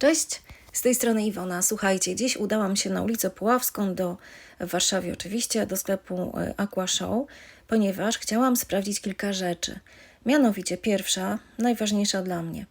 Cześć, z tej strony Iwona. Słuchajcie, dziś udałam się na ulicę Puławską do w Warszawie oczywiście, do sklepu e, Aqua Show, ponieważ chciałam sprawdzić kilka rzeczy. Mianowicie pierwsza, najważniejsza dla mnie.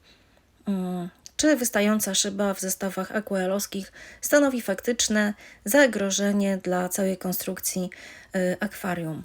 Mm, Czy wystająca szyba w zestawach aquaelowskich stanowi faktyczne zagrożenie dla całej konstrukcji e, akwarium?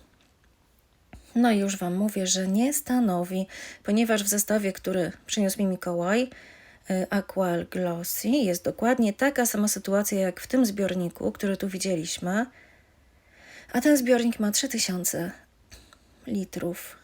No i już Wam mówię, że nie stanowi, ponieważ w zestawie, który przyniósł mi Mikołaj, y, Aqual Glossy, jest dokładnie taka sama sytuacja jak w tym zbiorniku, który tu widzieliśmy. A ten zbiornik ma 3000 litrów.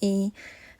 I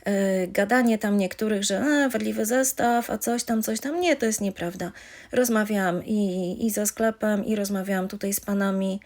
y, gadanie tam niektórych, że a, wadliwy zestaw, a coś tam, coś tam. Nie, to jest nieprawda. Rozmawiałam i, i ze sklepem, i rozmawiałam tutaj z panami,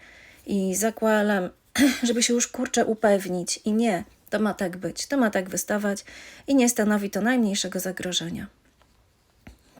i z Aqualem, żeby się już kurczę upewnić. I nie, to ma tak być, to ma tak wystawać i nie stanowi to najmniejszego zagrożenia.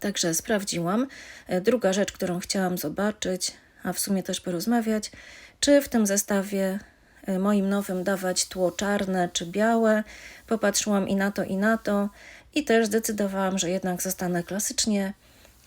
Także sprawdziłam. E, Druga rzecz, którą chciałam zobaczyć, a w sumie też porozmawiać, czy w tym zestawie e, moim nowym dawać tło czarne czy białe. Popatrzyłam i na to, i na to, i też zdecydowałam, że jednak zostanę klasycznie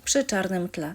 przy czarnym tle.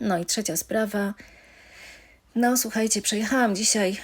No i trzecia sprawa. No, słuchajcie, przejechałam dzisiaj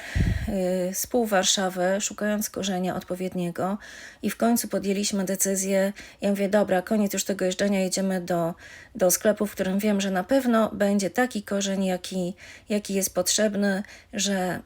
y, z pół Warszawy, szukając korzenia odpowiedniego, i w końcu podjęliśmy decyzję. Ja mówię, dobra, koniec już tego jeżdżenia, jedziemy do, do sklepu, w którym wiem, że na pewno będzie taki korzeń, jaki, jaki jest potrzebny, że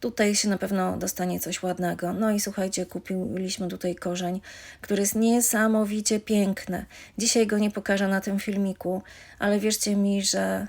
tutaj się na pewno dostanie coś ładnego. No i słuchajcie, kupiliśmy tutaj korzeń, który jest niesamowicie piękny. Dzisiaj go nie pokażę na tym filmiku, ale wierzcie mi, że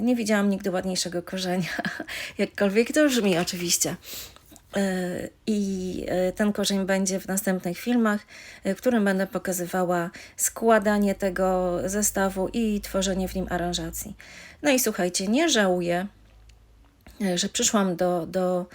nie widziałam nigdy ładniejszego korzenia. Jakkolwiek to brzmi oczywiście. Yy, I yy, ten korzeń będzie w następnych filmach, w którym będę pokazywała składanie tego zestawu i tworzenie w nim aranżacji. No i słuchajcie, nie żałuję, e, że przyszłam do, do,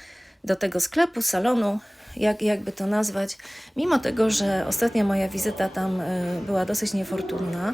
do tego sklepu, salonu, jak, jakby to nazwać, mimo tego, że ostatnia moja wizyta tam e, była dosyć niefortunna, e,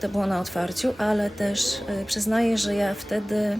to było na otwarciu, ale też e, przyznaję, że ja wtedy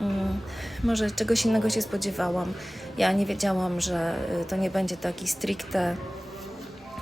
mm, może czegoś innego się spodziewałam. Ja nie wiedziałam, że e, to nie będzie taki stricte,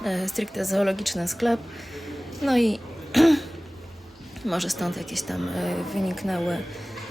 e, stricte zoologiczny sklep. No i może stąd jakieś tam e, wyniknęły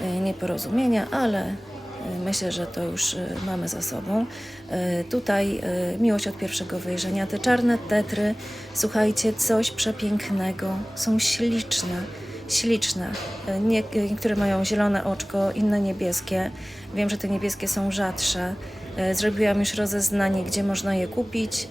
e, nieporozumienia, ale e, myślę, że to już e, mamy za sobą. E, Tutaj e, miłość od pierwszego wejrzenia. Te czarne tetry, słuchajcie, coś przepięknego. Są śliczne, śliczne. Nie, niektóre mają zielone oczko, inne niebieskie. Wiem, że te niebieskie są rzadsze. Zrobiłam już rozeznanie, gdzie można je kupić.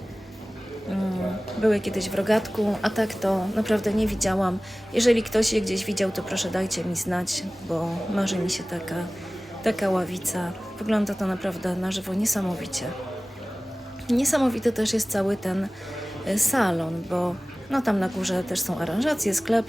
Mm, Były kiedyś w rogatku, a tak to naprawdę nie widziałam. Jeżeli ktoś je gdzieś widział, to proszę dajcie mi znać, bo marzy mi się taka, taka ławica. Wygląda to naprawdę na żywo niesamowicie. Niesamowity też jest cały ten y, salon, bo no tam na górze też są aranżacje, sklep.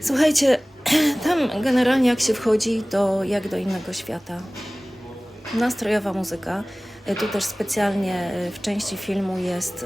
Słuchajcie, tam generalnie jak się wchodzi, to jak do innego świata nastrojowa muzyka. Y, Tu też specjalnie y, w części filmu jest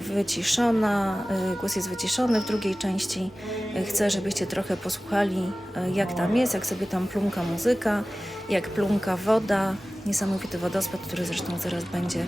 wyciszona, y, głos jest wyciszony w drugiej części. Y, Chcę, żebyście trochę posłuchali, y, jak tam jest, jak sobie tam plumka muzyka, jak plumka woda. Niesamowity wodospad, który zresztą zaraz będzie.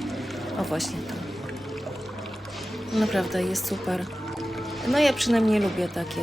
O, właśnie tam. Naprawdę jest super. No ja przynajmniej lubię takie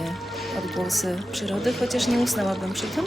odgłosy przyrody, chociaż nie usnęłabym przy tym,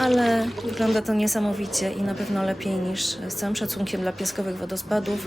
ale wygląda to niesamowicie i na pewno lepiej niż z całym szacunkiem dla piaskowych wodospadów,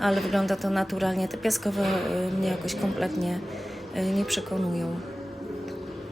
ale wygląda to naturalnie. Te piaskowe y, mnie jakoś kompletnie y, nie przekonują.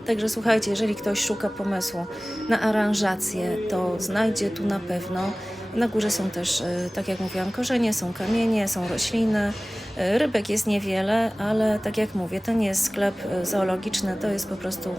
Także słuchajcie, jeżeli ktoś szuka pomysłu na aranżację, to znajdzie tu na pewno. Na górze są też, y, tak jak mówiłam, korzenie, są kamienie, są rośliny. Rybek jest niewiele, ale tak jak mówię, to nie jest sklep zoologiczny, to jest po prostu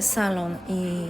salon i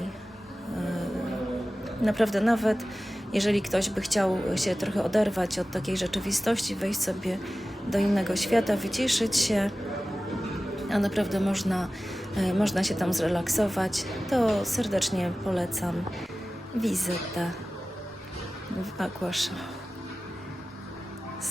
naprawdę nawet jeżeli ktoś by chciał się trochę oderwać od takiej rzeczywistości, wejść sobie do innego świata, wyciszyć się, a naprawdę można, e, można się tam zrelaksować, to serdecznie polecam wizytę w Aquashow.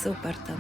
Super tam,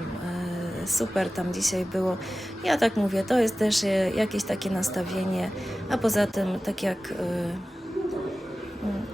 e, super tam dzisiaj było. Ja tak mówię, to jest też e, jakieś takie nastawienie, a poza tym, tak jak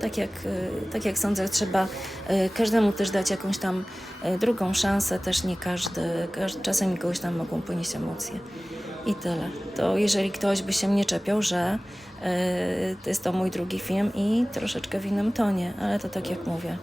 tak jak, y, tak jak sądzę, trzeba y, każdemu też dać jakąś tam y, drugą szansę, też nie każdy, czasem kogoś tam mogą ponieść emocje. I tyle. To jeżeli ktoś by się mnie czepiał, że to jest to mój drugi film i troszeczkę w innym tonie, ale to tak jak mówię,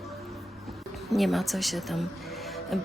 nie ma co się tam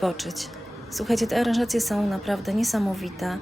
boczyć. Słuchajcie, te aranżacje są naprawdę niesamowite.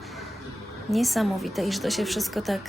Niesamowite i że to się wszystko tak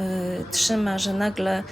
y, trzyma, że nagle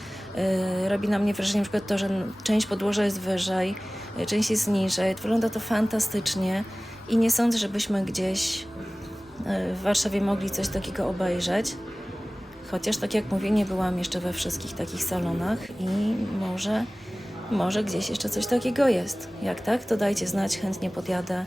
robi na mnie wrażenie przykład to, że część podłoża jest wyżej, y, część jest niżej. Wygląda to fantastycznie i nie sądzę, żebyśmy gdzieś y, w Warszawie mogli coś takiego obejrzeć. Chociaż, tak jak mówię, nie byłam jeszcze we wszystkich takich salonach i może, może gdzieś jeszcze coś takiego jest. Jak tak, to dajcie znać, chętnie podjadę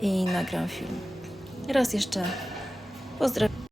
i nagram film. Raz jeszcze pozdrawiam.